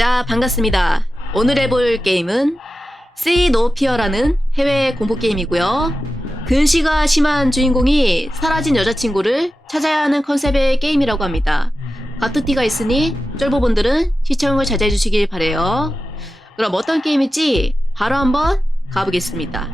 자, 반갑습니다. 오늘 해볼 게임은 See No Fear라는 해외 공포 게임이고요. 근시가 심한 주인공이 사라진 여자친구를 찾아야 하는 컨셉의 게임이라고 합니다. 가트티가 있으니 쫄보분들은 시청을 자제해 주시길 바래요. 그럼 어떤 게임일지 바로 한번 가보겠습니다.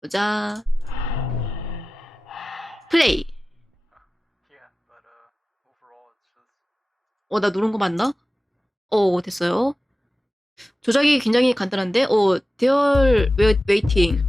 보자. 플레이. 어, 나 누른 거 맞나? 어, 됐어요. 조작이 굉장히 간단한데, 어, 대열 웨이팅.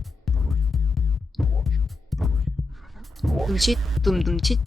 둠칫, 둠둠칫,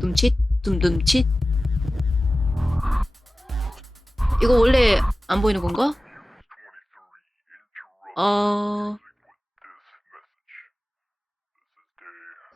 둠칫, 둠둠칫. 이거 원래 안 보이는 건가? 어,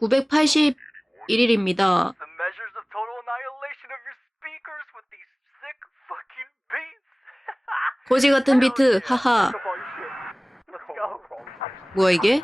981일입니다. 거지 같은 비트, 하하. 뭐야, 이게?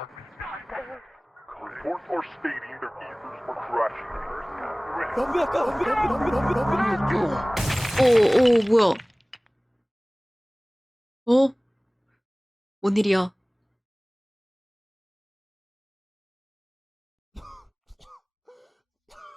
오, 오, 뭐야. 어? 뭔 일이야?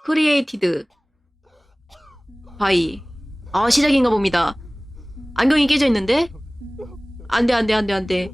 크리에이티드 바이 아 시작인가 봅니다 안경이 깨져 있는데? 안돼 안돼 안돼 안돼!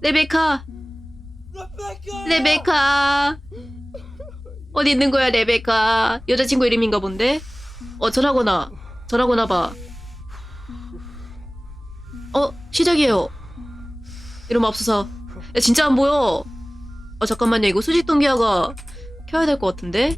레베카! 레베카! 어디 있는 거야 레베카? 여자친구 이름인가 본데? 어 전화거나 전화거나 봐 어 시작이에요. 이러면 없어서. 야 진짜 안 보여. 어 잠깐만요. 이거 수직 동기화가 켜야 될 것 같은데?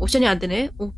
옵션이 안 되네. 어.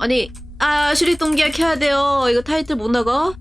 아니 아 동기화 켜야 돼요 이거 타이틀 못 나가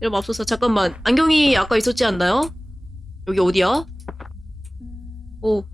이러면 없어서 잠깐만 안경이 아까 있었지 않나요? 여기 어디야? 오.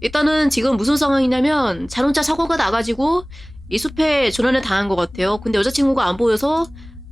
일단은 지금 무슨 상황이냐면 자동차 사고가 나가지고 이 숲에 조난을 당한 것 같아요. 근데 여자친구가 안 보여서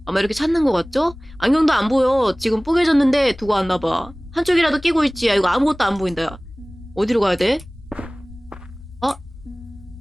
아마 이렇게 찾는 것 같죠? 안경도 안 보여. 지금 뽀개졌는데 두고 왔나 봐. 한쪽이라도 끼고 있지. 야, 이거 아무것도 안 보인다. 야. 어디로 가야 돼?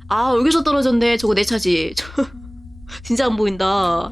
어? 아, 여기서 떨어졌네. 저거 내 차지. 저- 진짜 안 보인다.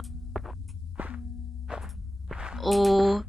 어,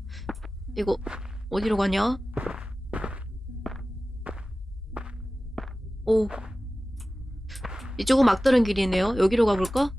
이거 어디로 가냐? 오. 이쪽은 막다른 길이네요. 여기로 가볼까?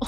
어,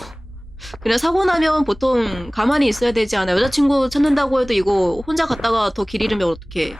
그냥 사고 나면 보통 가만히 있어야 되지 않아? 여자친구 찾는다고 해도 이거 혼자 갔다가 더 길 잃으면 어떡해?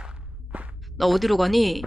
나 어디로 가니?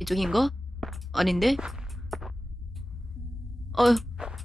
이쪽인가? 아닌데? 어,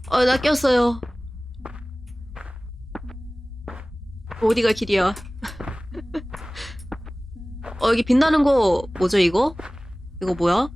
어, 나 꼈어요. 어디가 길이야? 어, 여기 빛나는 거 뭐죠, 이거? 이거 뭐야?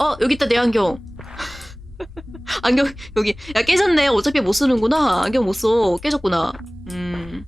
어, 여기 있다, 내 안경. 안경, 여기. 야, 깨졌네. 어차피 못 쓰는구나. 안경 못 써. 깨졌구나. 음.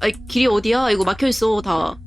아이, 길이 어디야? 이거 막혀있어, 다.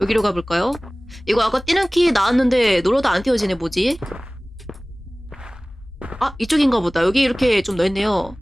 여기로 가볼까요? 이거 아까 뛰는 키 나왔는데 눌러도 안 띄워지네, 뭐지? 아, 이쪽인가 보다. 여기 이렇게 좀 넓네요.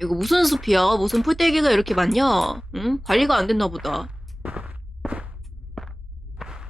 이거 무슨 숲이야? 무슨 풀떼기가 이렇게 많냐? 응? 관리가 안 됐나 보다.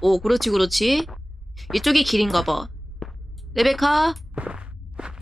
오, 그렇지, 그렇지. 이쪽이 길인가 봐. 레베카,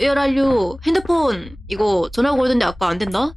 에어랄류, 핸드폰, 이거 전화 걸던데 아까 안 됐나?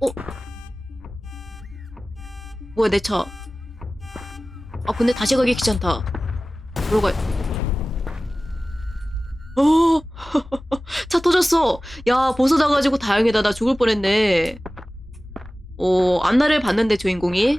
어? 뭐야, 내 차. 아, 근데 다시 가기 귀찮다. 들어가. 어! 차 터졌어! 야, 벗어나 가지고 다행이다. 나 죽을 뻔했네. 어, 안나를 봤는데, 주인공이.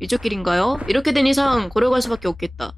이쪽 길인가요? 이렇게 된 이상 걸어갈 수밖에 없겠다.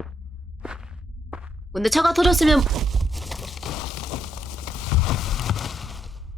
근데 차가 터졌으면.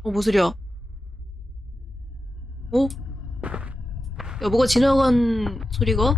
어, 뭐 소리야? 어? 야, 뭐가 지나간 소리가?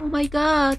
오 마이 갓.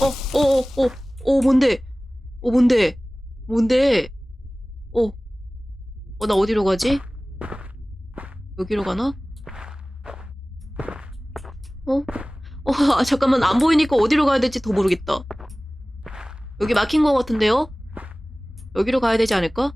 어, 어, 어, 어, 어, 뭔데? 어, 뭔데? 뭔데? 어, 어, 나 어디로 가지? 여기로 가나? 어? 어, 아, 잠깐만, 안 보이니까 어디로 가야 될지 더 모르겠다. 여기 막힌 것 같은데요? 여기로 가야 되지 않을까?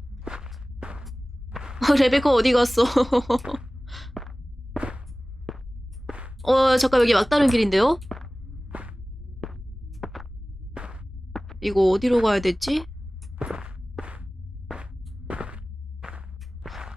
어, 레베카 어디 갔어? 어, 잠깐 여기 막다른 길인데요? 이거 어디로 가야 되지?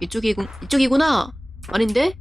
이쪽이구, 이쪽이구나. 아닌데?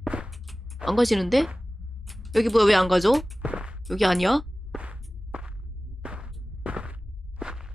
안 가지는데? 여기 뭐야, 왜 안 가죠? 여기 아니야?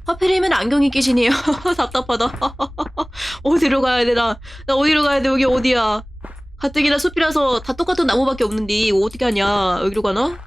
하필이면 안경이 끼시네요. 답답하다. 어디로 가야 돼, 나. 나 어디로 가야 돼, 여기 어디야. 가뜩이나 숲이라서 다 똑같은 나무밖에 없는데, 이거 어떻게 하냐. 여기로 가나?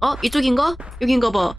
어? 이쪽인가? 여긴가 봐.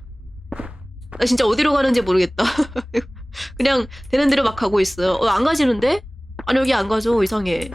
나 진짜 어디로 가는지 모르겠다. 그냥 되는 대로 막 가고 있어요. 어, 안 가지는데? 아니, 여기 안 가죠. 이상해.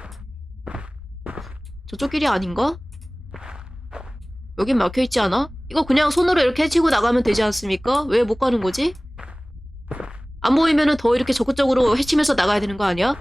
저쪽 길이 아닌가? 여긴 막혀있지 않아? 이거 그냥 손으로 이렇게 치고 나가면 되지 않습니까? 왜 못 가는 거지? 안 보이면은 더 이렇게 적극적으로 헤치면서 나가야 되는 거 아니야?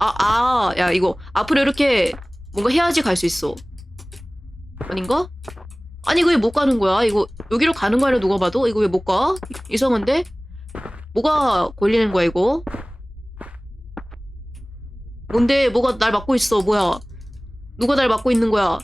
아, 아, 야, 이거 앞으로 이렇게 뭔가 해야지 갈 수 있어. 아닌가? 아니, 이거 왜 못 가는 거야? 이거 여기로 가는 거 아니야, 누가 봐도? 이거 왜 못 가? 이- 이상한데? 뭐가 걸리는 거야, 이거? 뭔데, 뭐가 날 막고 있어, 뭐야? 누가 날 막고 있는 거야?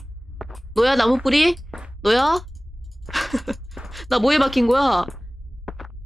너야, 나무뿌리? 너야? 나 뭐에 막힌 거야?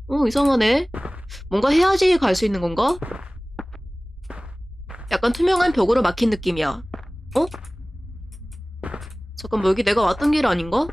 어, 이상하네. 뭔가 해야지 갈 수 있는 건가? 약간 투명한 벽으로 막힌 느낌이야. 어? 잠깐, 뭐 여기 내가 왔던 길 아닌가?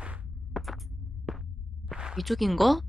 이쪽인가?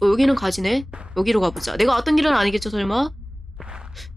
어, 여기는 가지네. 여기로 가보자. 내가 왔던 길은 아니겠죠, 설마?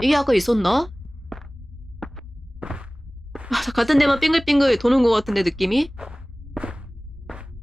이게 아까 있었나? 아, 다 같은 데만 빙글빙글 도는 것 같은데, 느낌이?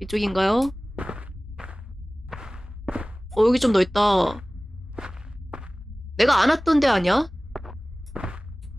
이쪽인가요? 어, 여기 좀 넓다. 내가 안 왔던 데 아니야?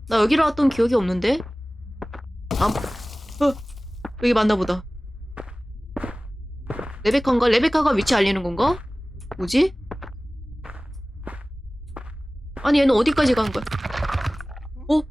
나 여기로 왔던 기억이 없는데? 아, 어, 여기 맞나 보다. 레베카인가? 레베카가 위치 알리는 건가? 뭐지? 아니, 얘는 어디까지 간 거야? 어?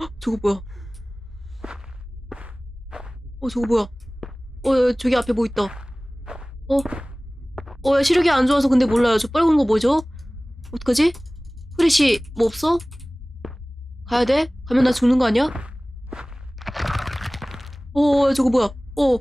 헉, 저거 뭐야? 어, 저거 뭐야? 어, 야, 저기 앞에 뭐 있다. 어? 어, 야, 시력이 안 좋아서 근데 몰라요. 저 빨간 거 뭐죠? 어떡하지? 프레시, 뭐 없어? 가야 돼? 가면 나 죽는 거 아니야? 어, 야, 저거 뭐야? 어,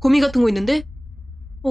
거미 같은 거 있는데? 어,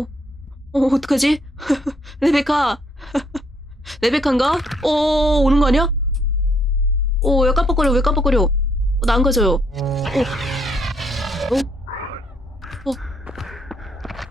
어, 어떡하지? 레베카. 레베카인가? 어, 오는 거 아니야? 어, 야, 깜빡거려. 왜 깜빡거려? 어, 나안 가져요. 어? 어?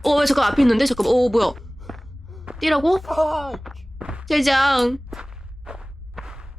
어? 어, 잠깐 앞에 있는데? 잠깐, 어, 뭐야? 뛰라고? Fuck! 젠장.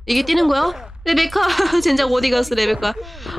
이게 뛰는 거야? 레베카. 젠장 어디 갔어, 레베카?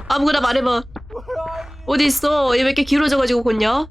아무거나 말해봐. 어디 있어? 얘 왜 이렇게 기울어져가지고 걷냐?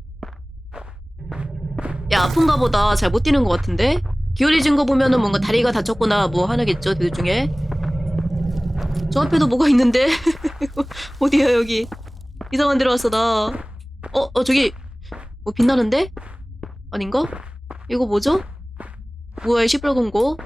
야, 아픈가 보다. 잘 못 뛰는 것 같은데? 기울어진 거 보면은 뭔가 다리가 다쳤거나 뭐 하나겠죠, 둘 중에. 저 앞에도 뭐가 있는데? 어디야, 여기? 이상한 데로 왔어, 나. 어, 어, 저기, 뭐 빛나는데? 아닌가? 이거 뭐죠? 뭐야, 이 시뻘건 거?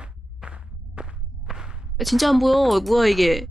야, 진짜 안 보여. 뭐야, 이게.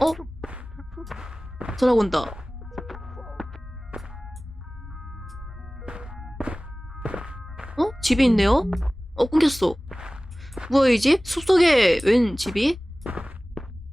어? 전화 온다. 어? 집이 있네요? 어, 끊겼어. 뭐야, 이 집? 숲속에 웬 집이?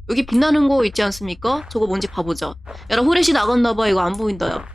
여기 빛나는 거 있지 않습니까? 저거 뭔지 봐보자. 야, 나 후레쉬 나갔나봐. 이거 안 보인다, 야.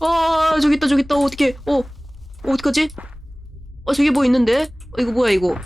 아, 저기 있다, 저기 있다. 어떡해. 어, 어 어떡하지? 어, 저기 뭐 있는데? 어, 이거 뭐야, 이거.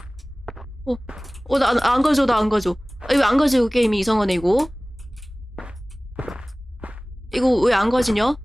어, 어, 나, 안- 안 가져, 나 안 가져. 아, 이거 안 가져, 이거 게임이 이상하네, 이거. 이거 왜 안 가지냐?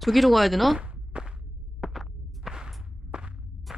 저기로 가야 되나?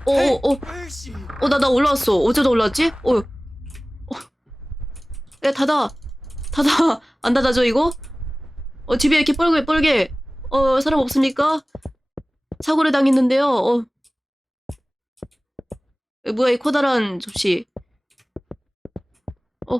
어, Hey, 어, 어, where is she? 어, 나, 나 올라왔어. 어쩌다 올라왔지? 어, 어. 야, 닫아. 닫아. 안 닫아줘, 이거? 어, 집에 이렇게 뻘게, 뻘게. 어, 사람 없습니까? 사고를 당했는데요, 어. 에, 뭐야, 이 커다란 접시. 어,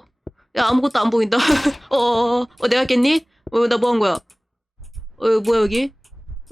야, 아무것도 안 보인다. 어, 어, 어, 어, 내가 깼니? 어, 나 뭐 한 거야? 어, 뭐야, 여기?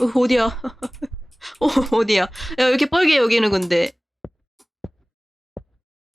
어, 어디야? 어, 어디야? 야, 왜 이렇게 뻘게, 여기는 근데.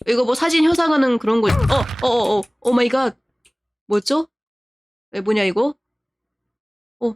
이거 뭐 사진 효상하는 그런 거, 있... 어, 어, 어, 어, 오 마이 갓. 뭐였죠? 에, 뭐냐, 이거? 어,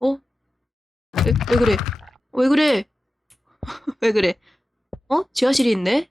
어? 왜, 왜 그래? 왜 그래? 왜 그래? 어? 지하실이 있네?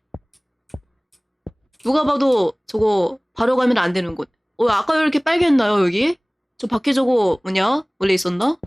누가 봐도 저거 바로 가면 안 되는 곳. 어, 아까 왜 이렇게 빨개졌나요, 여기? 저 밖에 저거 뭐냐? 원래 있었나?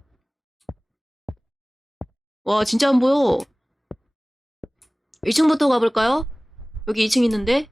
와, 진짜 안 보여. 2층부터 가볼까요? 여기 2층 있는데?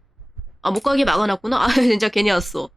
아, 못 가게 막아놨구나? 아, 진짜 괜히 왔어.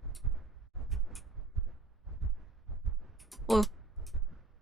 어,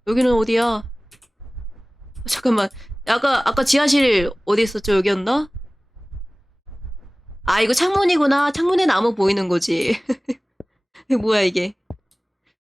여기는 어디야? 어, 잠깐만. 아까, 아까 지하실 어디 있었죠? 여기였나? 아, 이거 창문이구나. 창문에 나무 보이는 거지. 뭐야, 이게.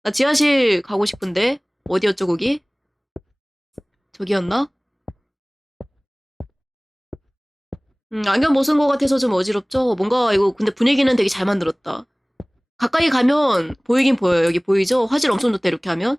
나 지하실 가고 싶은데. 어디였죠, 거기? 저기였나? 음, 안경 못쓴것 같아서 좀 어지럽죠? 뭔가 이거 근데 분위기는 되게 잘 만들었다. 가까이 가면 보이긴 보여요. 여기 보이죠? 화질 엄청 좋다, 이렇게 하면.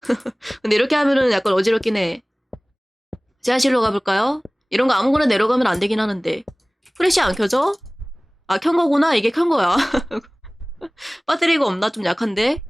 근데 이렇게 하면은 약간 어지럽긴 해. 지하실로 가볼까요? 이런 거 아무거나 내려가면 안 되긴 하는데. 프레시 안 켜져? 아, 켠 거구나. 이게 켠 거야. 배터리가 없나? 좀 약한데?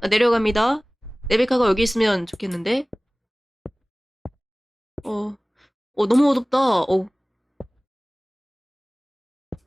아, 내려갑니다. 레베카가 여기 있으면 좋겠는데? 어, 어, 너무 어둡다. 어.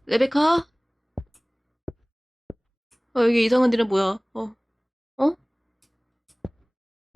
레베카? 어, 여기 이상한 데는 뭐야? 어, 어?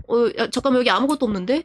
어, 야, 잠깐만, 여기 아무것도 없는데?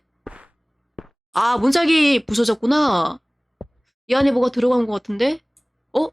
아, 문짝이 부서졌구나. 이 안에 뭐가 들어간 것 같은데? 어?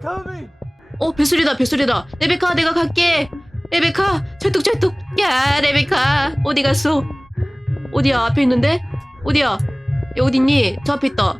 coming! 어, 뱃소리다, 뱃소리다. 레베카, 내가 갈게. 레베카, 철뚝철뚝. 야, 레베카, 어디 갔어? 어디야, 앞에 있는데? 어디야? 야, 어딨니? 저 앞에 있다.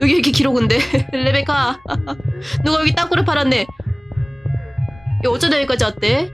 여기 이렇게 길어, 근데. 레베카. 누가 여기 땅굴을 팔았네. 야, 어쩌다 여기까지 왔대?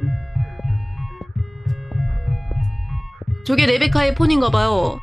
저게 레베카의 폰인가봐요.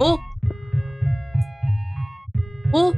어? 어? 어,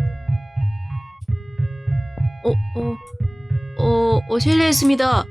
어, 어, 실례했습니다.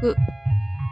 그,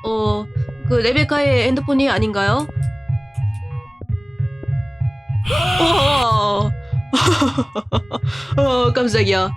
어, 그 레베카의 핸드폰이 아닌가요? 어, 어, 깜짝이야.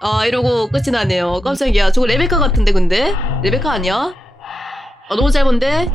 아, 이러고 끝이 나네요. 깜짝이야. 저거 레베카 같은데, 근데? 레베카 아니야? 아, 너무 짧은데?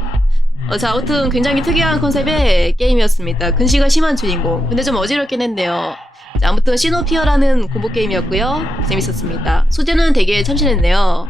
어, 자, 아무튼 굉장히 특이한 컨셉의 게임이었습니다. 근시가 심한 주인공. 근데 좀 어지럽긴 했네요. 자, 아무튼 시노피어라는 공포 게임이었고요. 재밌었습니다. 소재는 되게 참신했네요.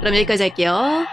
그럼 여기까지 할게요.